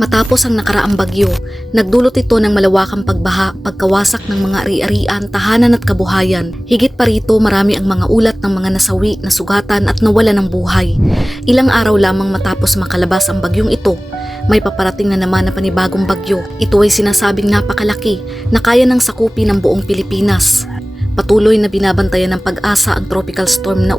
Matapos ang nakaraang bagyo, nagdulot ito ng malawakang pagbaha, pagkawasak ng mga ari-arian, tahanan at kabuhayan. Higit pa rito, marami ang mga ulat ng mga nasawi, nasugatan at nawala ng buhay. Ilang araw lamang matapos makalabas ang bagyong ito, may paparating na naman na panibagong bagyo. Ito ay sinasabing napakalaki na kaya ng sakupin ng buong Pilipinas. Patuloy na binabantayan ng pag-asa ang tropical storm na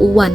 uwan.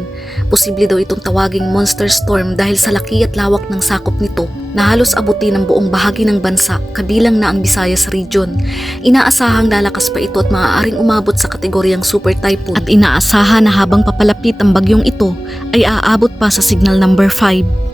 Posible daw itong tawaging monster storm dahil sa laki at lawak ng sakop nito na halos abutin ng buong bahagi ng bansa kabilang na ang Visayas region. Inaasahang lalakas pa ito at maaaring umabot sa kategoryang super typhoon at inaasahan na habang papalapit ang bagyong ito ay aabot pa sa signal number 5.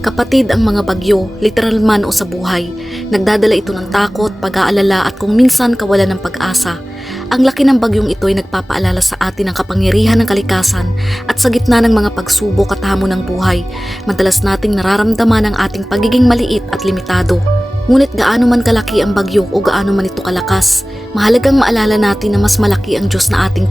Kapatid ang mga bagyo, literal man o sa buhay, nagdadala ito ng takot, pag-aalala at kung minsan kawalan ng pag-asa. Ang laki ng bagyong ito ay nagpapaalala sa atin ng kapangyarihan ng kalikasan at sa gitna ng mga pagsubok at hamon ng buhay, madalas nating nararamdaman ang ating pagiging maliit at limitado. Ngunit gaano man kalaki ang bagyo o gaano man ito kalakas, mahalagang maalala natin na mas malaki ang Diyos na ating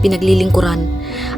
pinaglilingkuran.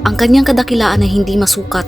Ang kanyang kadakilaan ay hindi masukat,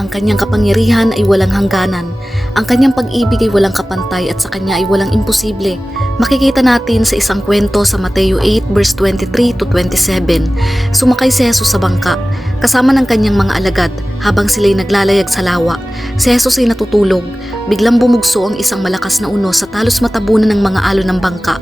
ang kanyang kapangyarihan ay walang hangganan, ang kanyang pag-ibig ay walang kapantay at sa kanya ay walang imposible. Makikita natin sa isang kwento sa Mateo 8 verse 23 to 27. Sumakay si Jesus sa bangka, kasama ng kanyang mga alagad habang sila'y naglalayag sa lawa. Si Jesus ay natutulog. Biglang bumugso ang isang malakas na unos sa talos matabunan ng mga alon ng bangka.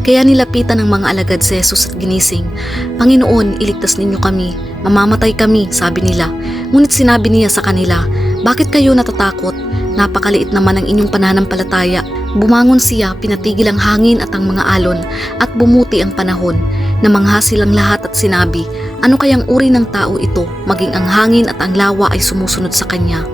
Kaya nilapitan ng mga alagad si Jesus at ginising. Panginoon, iligtas ninyo kami. Mamamatay kami, sabi nila. Ngunit sinabi niya sa kanila, Bakit kayo natatakot? Napakaliit naman ang inyong pananampalataya. Bumangon siya, pinatigil ang hangin at ang mga alon, at bumuti ang panahon. Namangha silang lahat at sinabi, ano kayang uri ng tao ito, maging ang hangin at ang lawa ay sumusunod sa kanya.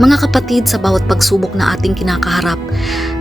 Mga kapatid, sa bawat pagsubok na ating kinakaharap,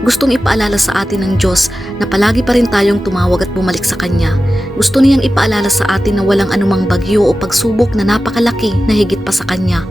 gustong ipaalala sa atin ng Diyos na palagi pa rin tayong tumawag at bumalik sa Kanya. Gusto niyang ipaalala sa atin na walang anumang bagyo o pagsubok na napakalaki na higit pa sa Kanya.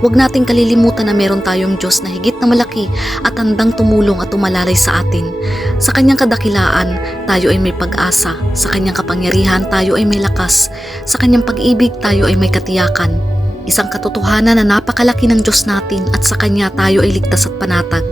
Huwag nating kalilimutan na meron tayong Diyos na higit na malaki at handang tumulong at tumalalay sa atin. Sa Kanyang kadakilaan, tayo ay may pag-asa. Sa Kanyang kapangyarihan, tayo ay may lakas. Sa Kanyang pag-ibig, tayo ay may katiyakan. Isang katotohanan na napakalaki ng Diyos natin at sa Kanya tayo ay ligtas at panatag.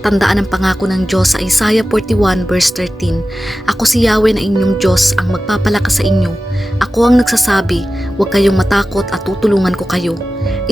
Tandaan ang pangako ng Diyos sa Isaiah 41 verse 13. Ako si Yahweh na inyong Diyos ang magpapalakas sa inyo. Ako ang nagsasabi, huwag kayong matakot at tutulungan ko kayo.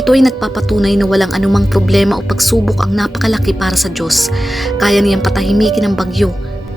Ito ay nagpapatunay na walang anumang problema o pagsubok ang napakalaki para sa Diyos. Kaya niyang patahimikin ang bagyo,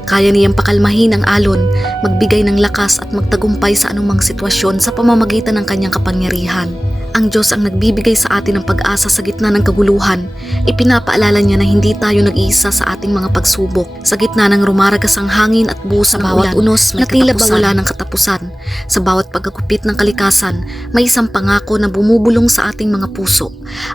kaya niyang pakalmahin ang alon, magbigay ng lakas at magtagumpay sa anumang sitwasyon sa pamamagitan ng kanyang kapangyarihan. Ang Diyos ang nagbibigay sa atin ng pag-asa sa gitna ng kaguluhan. Ipinapaalala niya na hindi tayo nag-iisa sa ating mga pagsubok. Sa gitna ng rumaragas ang hangin at buhos sa bawat unos, may tila ba wala ng katapusan. Sa bawat pagkakupit ng kalikasan, may isang pangako na bumubulong sa ating mga puso.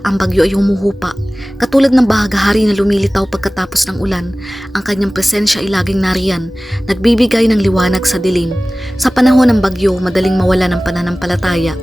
Ang bagyo ay humuhupa. Katulad ng bahagahari na lumilitaw pagkatapos ng ulan, ang kanyang presensya ay laging nariyan, nagbibigay ng liwanag sa dilim. Sa panahon ng bagyo, madaling mawala ng pananampalataya.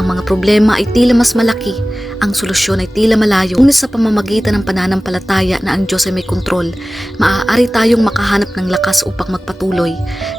Ang mga problema ay tila mas malaki, ang solusyon ay tila malayo. Ngunit sa pamamagitan ng pananampalataya na ang Diyos ay may kontrol, maaari tayong makahanap ng lakas upang magpatuloy.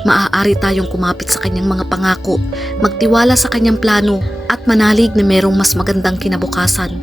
Maaari tayong kumapit sa kanyang mga pangako, magtiwala sa kanyang plano, at manalig na merong mas magandang kinabukasan.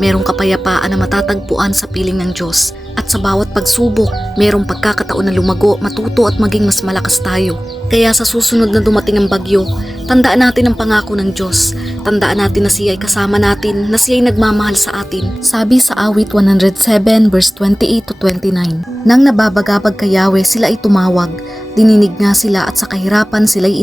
Merong kapayapaan na matatagpuan sa piling ng Diyos. At sa bawat pagsubok, merong pagkakataon na lumago, matuto at maging mas malakas tayo. Kaya sa susunod na dumating ang bagyo, tandaan natin ang pangako ng Diyos. Tandaan natin na siya ay kasama natin, na siya ay nagmamahal sa atin. Sabi sa awit 107 verse 28 to 29. Nang nababagabag kay Yahweh, sila ay tumawag. Dininig nga sila at sa kahirapan sila'y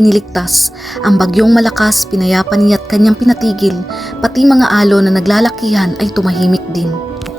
iniligtas. Ang bagyong malakas, pinayapan niya at kanyang pinatigil, pati mga alon na naglalakihan ay tumahimik din.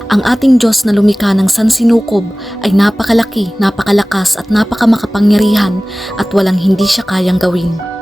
Ang ating Diyos na lumikha ng sansinukob ay napakalaki, napakalakas at napakamakapangyarihan at walang hindi siya kayang gawin.